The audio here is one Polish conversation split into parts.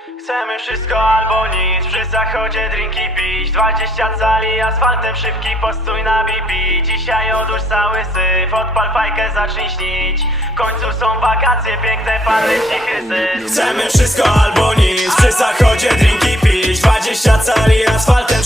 Chcemy wszystko albo nic, przy zachodzie drinki pić. 20 cali, asfaltem szybki. Postój na BP Dzisiaj odłóż cały syf, odpal fajkę, zacznij śnić. W końcu są wakacje, piękne pary, cichy syf Chcemy wszystko albo nic, przy zachodzie drinki pić. 20 cali, asfaltem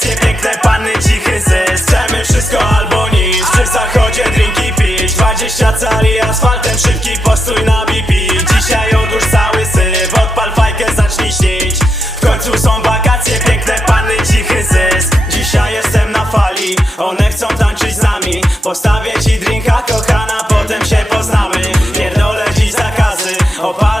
20 cali, asfaltem szybki postój na BP Dzisiaj odłóż cały syf, odpal fajkę, zacznij śnić. W końcu są wakacje, piękne panny, cichy zysk Dzisiaj jestem na fali, one chcą tańczyć z nami. Postawię ci drinka, kochana, potem się poznamy. Pierdolę dziś zakazy, opalam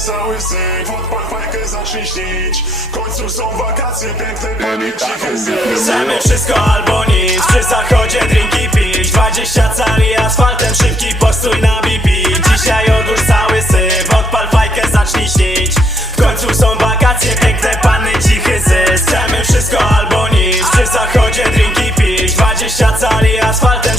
Odłóż cały syf, odpal fajkę, zacznij śnić W końcu są wakacje, piękne cichy zysk Chcemy wszystko albo nic. Przy zachodzie drinki pić. 20 cali, asfaltem szybki postój na BP Dzisiaj odłóż cały syf, odpal fajkę, zacznij śnić. W końcu są wakacje, piękne panny, cichy zysk Chcemy wszystko albo nic. Przy zachodzie drinki pić. 20 cali, asfaltem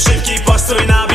szybki postój na BP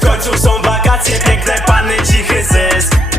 W końcu są wakacje, piękne panny, cichy zysk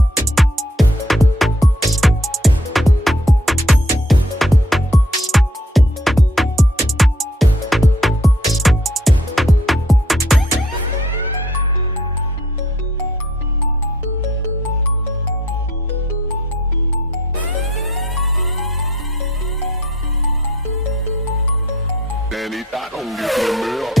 man, he thought on this in the mirror.